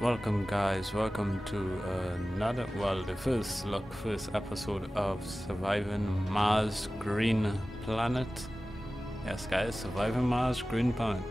Welcome guys, welcome to another, well the first look, first episode of Surviving Mars Green Planet. Yes guys, Surviving Mars Green Planet.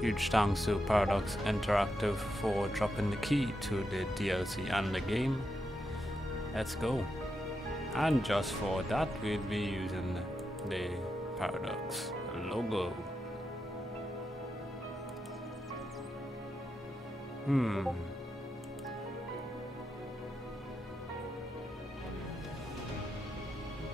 Huge thanks to Paradox Interactive for dropping the key to the DLC and the game. Let's go. And just for that we'll be using the Paradox logo. Hmm.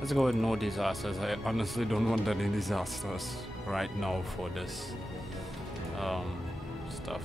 Let's go with no disasters. I honestly don't want any disasters right now for this um, stuff.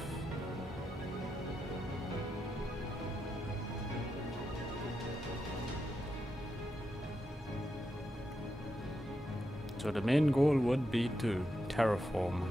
So the main goal would be to terraform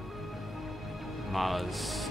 Mars.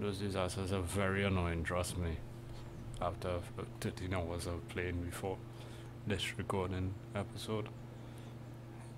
Those disasters are very annoying, trust me. After 13 hours of playing before this recording episode.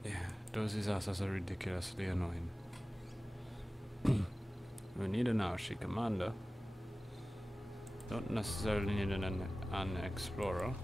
Yeah, those disasters are ridiculously annoying. we need an Archie commander. Don't necessarily need an, an explorer.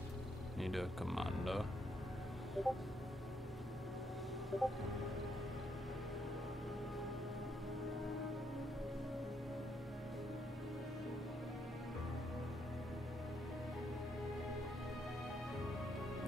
Need a commander.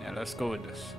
Yeah, let's go with this.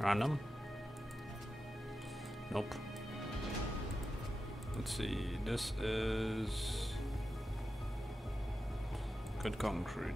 Random? Nope. Let's see, this is concrete.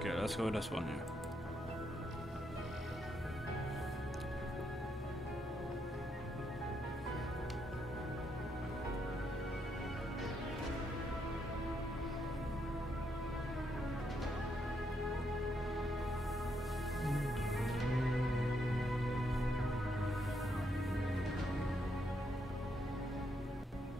Okay, let's go with this one here.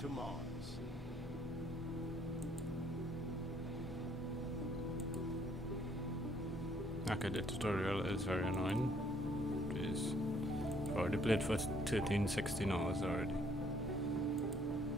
To Mars. Okay, the tutorial is very annoying. Jeez. I've already played for 13, 16 hours already.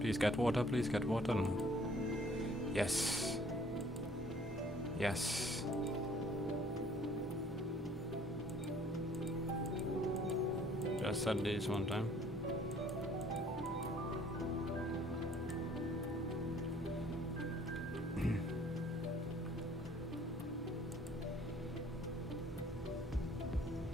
Please get water, please get water. No. Yes. Yes. Just said this one time.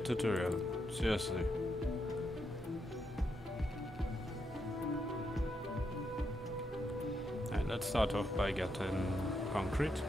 Okay, tutorial. Seriously. Alright, let's start off by getting concrete.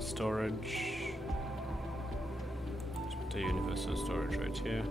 Storage. Let's put the universal storage right here.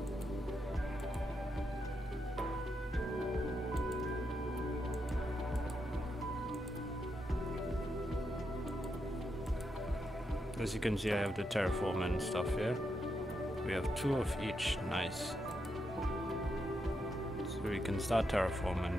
As you can see I have the terraform and stuff here. We have two of each, nice. So we can start terraforming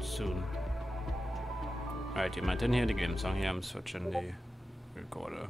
soon. Alright, you might didn't hear the game song here, I'm switching the recorder.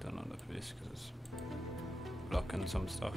Don't know the place because it's blocking some stuff.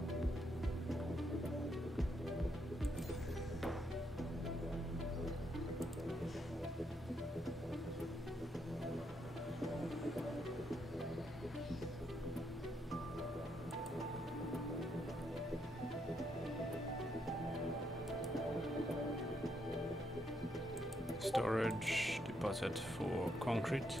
For concrete.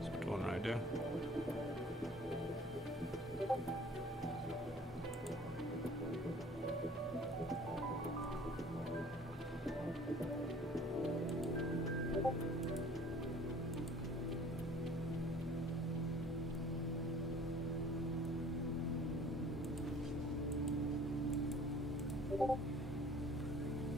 Let's put one right there.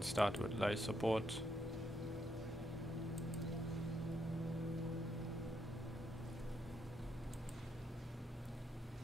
And start with life support.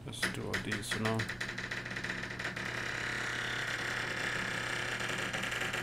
Let's do all these now.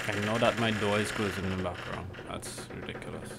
I know that my door is closing in the background. That's ridiculous.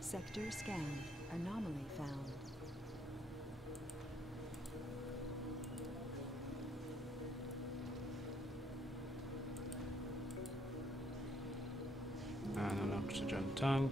Sector scanned. Anomaly found. Tank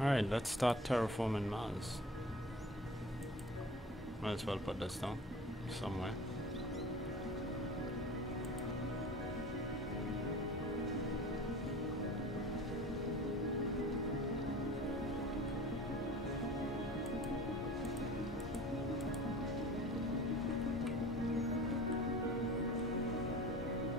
Alright, let's start terraforming Mars. Might as well put this down somewhere.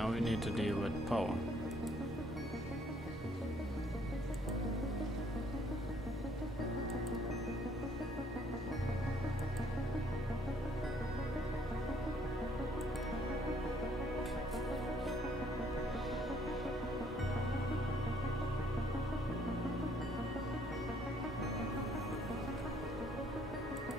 Now we need to deal with power.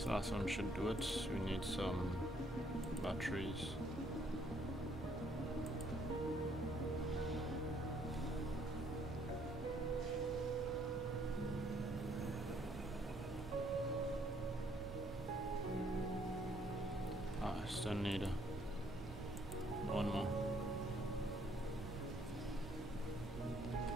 This last one should do it. We need some batteries.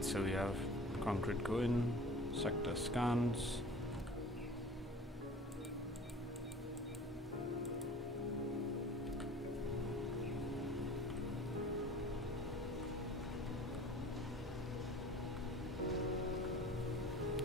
So we have concrete going, sector scans.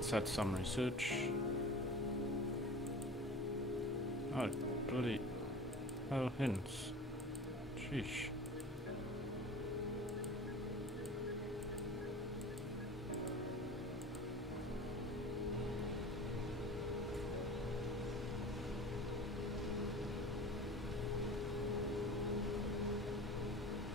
Set some research. Oh, bloody hell hints. Sheesh.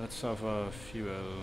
Let's have a fuel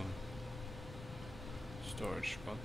storage spot.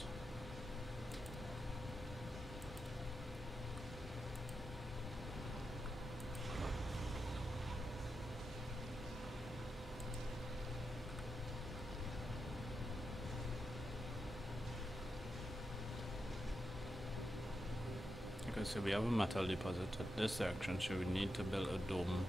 Okay, so we have a metal deposit at this section, so we need to build a dome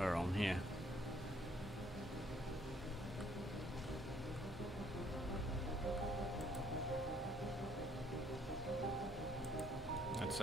around here.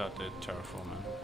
Out the terraforming.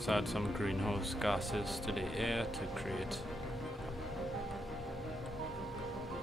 Let's add some greenhouse gases to the air to create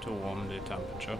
to warm the temperature.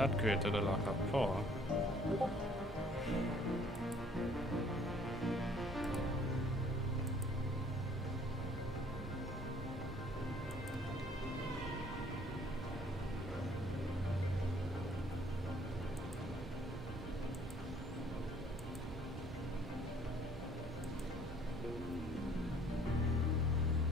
That created a lot of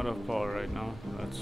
Out of power right now. That's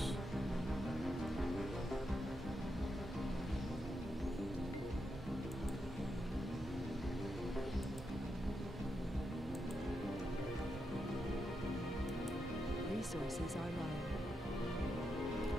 Resources are low.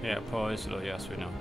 Yeah, power is low, yes, we know.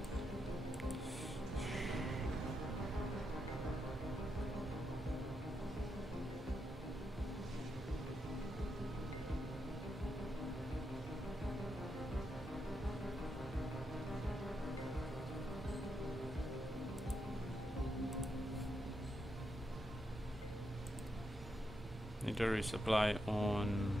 Need supply on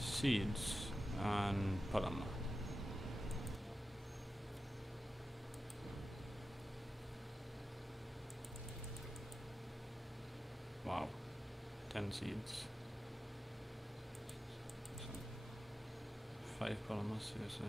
seeds and polymer. Wow, 10 seeds. 5 polymers, seriously.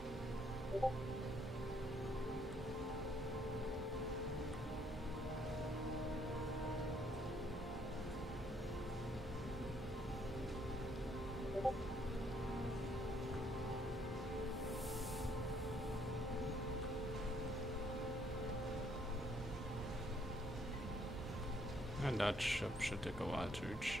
And that should take a while to reach.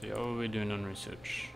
So how are we doing on research?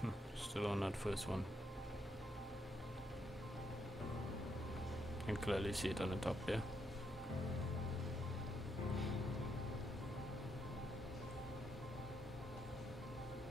Hmm, Still on that first one. Can clearly see it on the top there.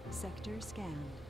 Sector scanned.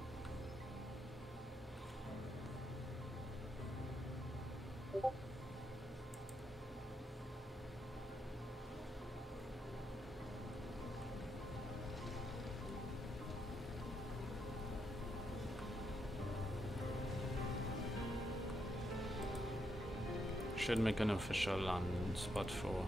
Should make an official landing spot for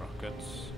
rockets.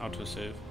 Autosave. Resupply.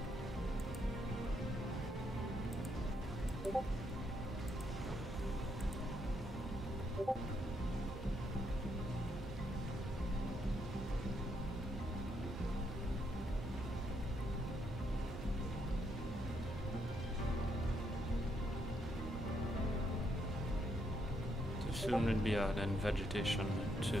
Soon we'll be in vegetation to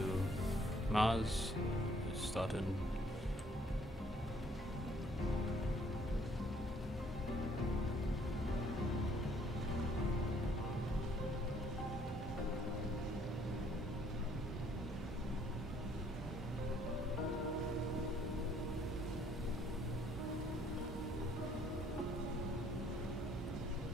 Mars. Starting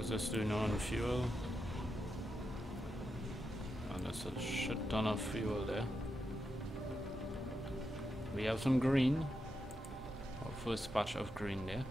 How's this doing on fuel? And that's a shit ton of fuel there. We have some green. Our first patch of green there.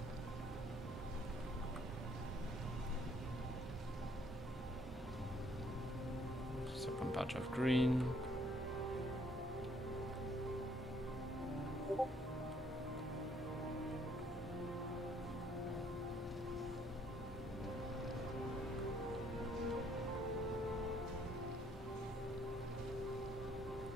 Second patch of green.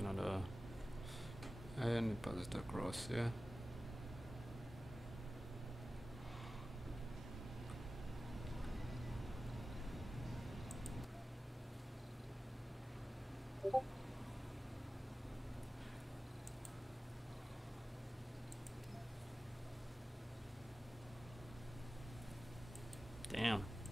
Another. Uh, and pass it across, yeah.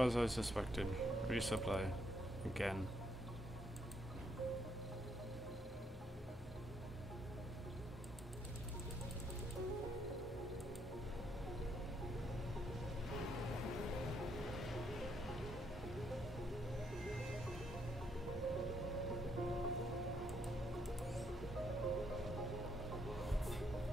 As I suspected. Resupply. Again.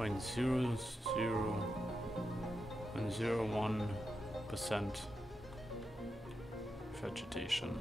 Point zero zero and zero one percent vegetation.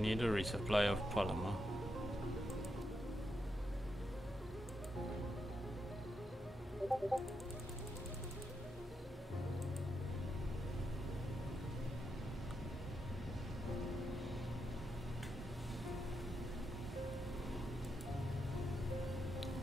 Need a resupply of polymer.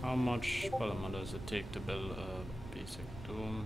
How much polymer does it take to build a basic dome?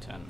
10.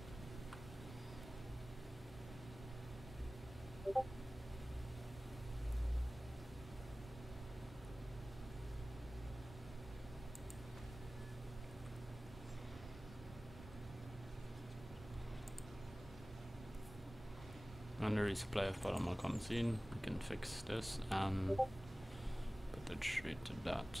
The resupply of polymer comes in, we can fix this and put it straight to that.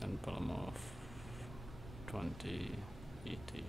And polymer of 2080.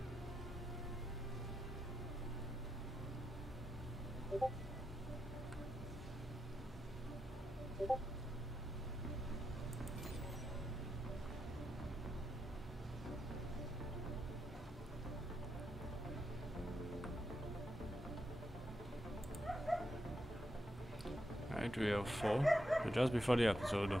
Right, we have four. So just before the episode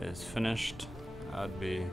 is finished, I'd be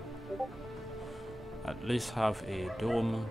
at least have a dome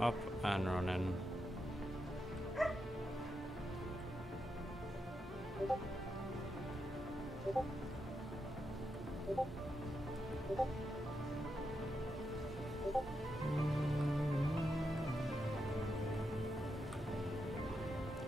up and running.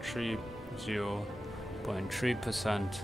Three zero point three percent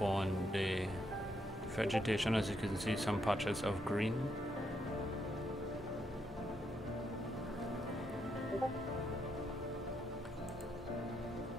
on the vegetation as you can see some patches of green.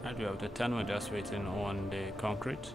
And we have the 10 we're just waiting on the concrete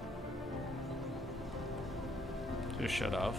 to shut off.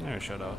There shut off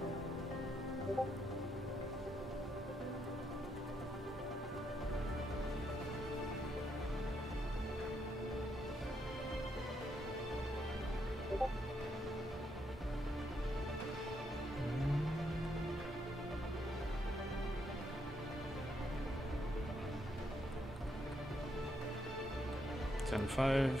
Ten five.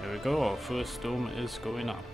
There we go, our first dome is going up.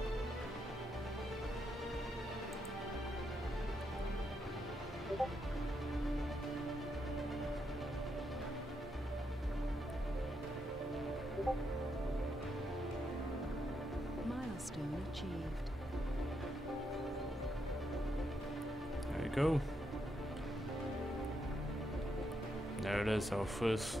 First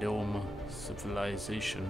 dome civilization.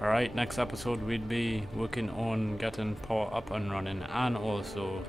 Alright, next episode we'd be working on getting power up and running and also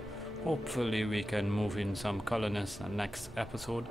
hopefully we can move in some colonists and next episode.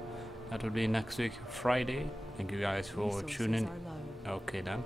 That will be next week, Friday. Thank you guys for Resources tuning. Okay then.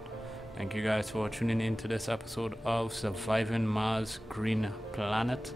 Thank you guys for tuning in to this episode of Surviving Mars Green Planet.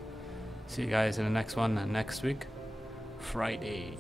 See you guys in the next one next week, Friday.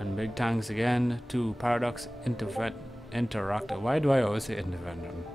And big thanks again to Paradox Interve- Interactive. Why do I always say independent?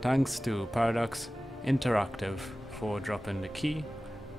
Thanks to Paradox Interactive for dropping the key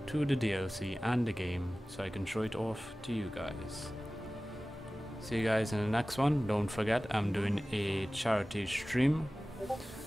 to the DLC and the game so I can show it off to you guys. See you guys in the next one. Don't forget, I'm doing a charity stream.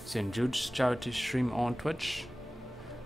St. Jude's charity stream on Twitch.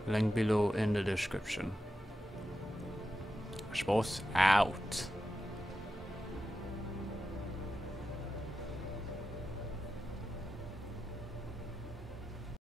Link below in the description. Ashboss out.